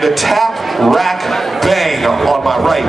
and a tap, rack, bang on my right.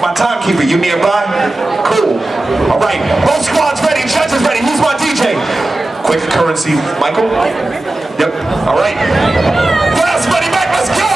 My timekeeper, you nearby? Cool. All right, both squads ready, judges ready. Who's my DJ? Quick currency, Michael? Yep, all right. Ready, back, let's go!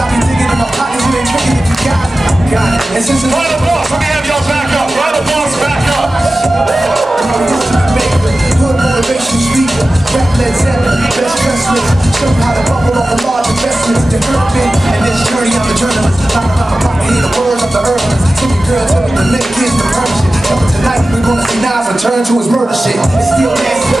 Turn to bubble off a large investment to urban. And this journey, I'm a journalist. Pop, pop, pop, hear the words of the herbalist. Took your girl to the lick, kids the permission. But tonight, we gonna see Nas return to his murder shit. It's still nasty.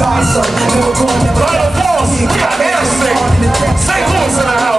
Godson, never going, never Final boss. We got Harrison. St. Louis in the house.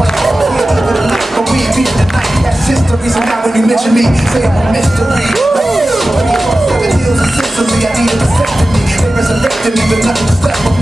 We beating the night. That's history, so now when you mention me, say I'm a mystery. Hills Sicily, I. They resurrected me, but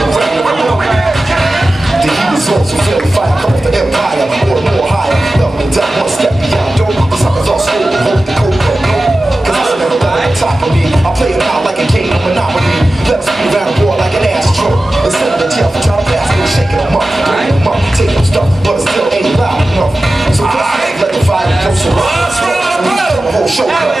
top me. I play it out like a game of Monopoly. Let us move out of war like an astro. Instead of the jail for trying to pass me, shaking them up, bringing them up, taking them stuff, but it still ain't loud enough. So just let the fire go so rock. Right. Right. Whole show.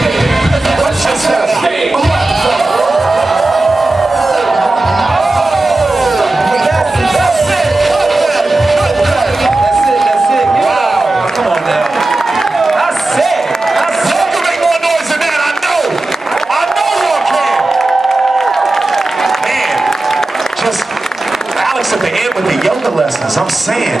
with the yoga lessons, I'm saying.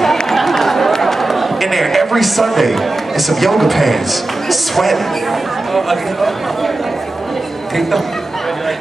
In there every Sunday in some yoga pants, sweating.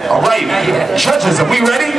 All right, judges, are we ready?